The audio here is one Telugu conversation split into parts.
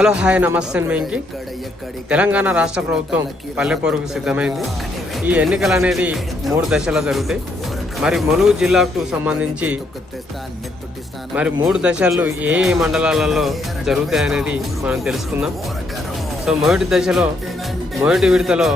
హలో హాయ్ నమస్తే మేంకి. తెలంగాణ రాష్ట్ర ప్రభుత్వం పల్లెపోరుకు సిద్ధమైంది. ఈ ఎన్నికలు అనేది మూడు దశలో జరుగుతాయి. మరి ములుగు జిల్లాకు సంబంధించి మరి మూడు దశల్లో ఏ ఏ మండలాలలో జరుగుతాయి అనేది మనం తెలుసుకుందాం. సో మొదటి దశలో మొదటి విడతలో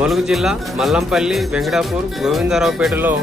ములుగు జిల్లా మల్లంపల్లి వెంకటాపూర్ గోవిందరావుపేటలో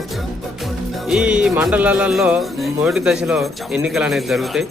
ఈ మండలాలలో మొదటి దశలో ఎన్నికలు అనేది జరుగుతాయి.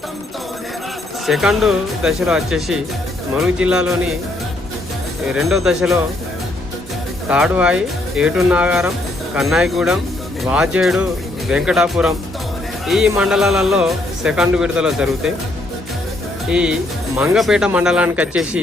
సెకండ్ దశలో వచ్చేసి ములుగు జిల్లాలోని రెండో దశలో తాడువాయి ఏటు నాగారం కన్నాయిగూడెం వాజేడు వెంకటాపురం ఈ మండలాలలో సెకండ్ విడుదల జరుగుతాయి. ఈ మంగపేట మండలానికి వచ్చేసి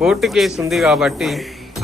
కోర్టు కేసు ఉంది కాబట్టి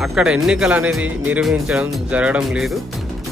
అక్కడ ఎన్నికలు అనేది నిర్వహించడం జరగడం లేదు.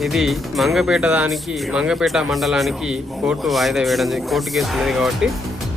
ఇది మంగపేట దానికి మంగపేట మండలానికి కోర్టు వాయిదా వేయడం కోర్టు కేసు ఉన్నది కాబట్టి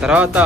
తర్వాత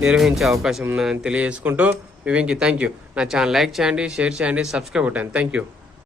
నిర్వహించే అవకాశం ఉన్నదని తెలియజేసుకుంటూ వివింకి థ్యాంక్ యూ నా ఛానల్ లైక్ చేయండి షేర్ చేయండి సబ్స్క్రైబ్ కొట్టండి. Thank you